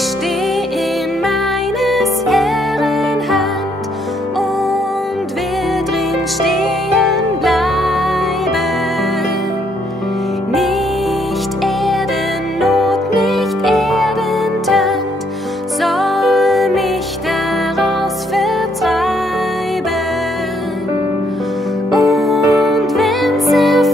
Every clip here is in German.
stay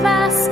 fast.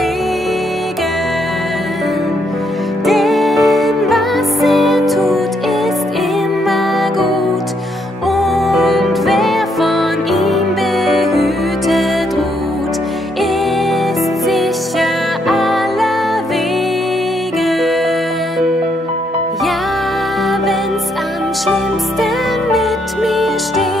Fast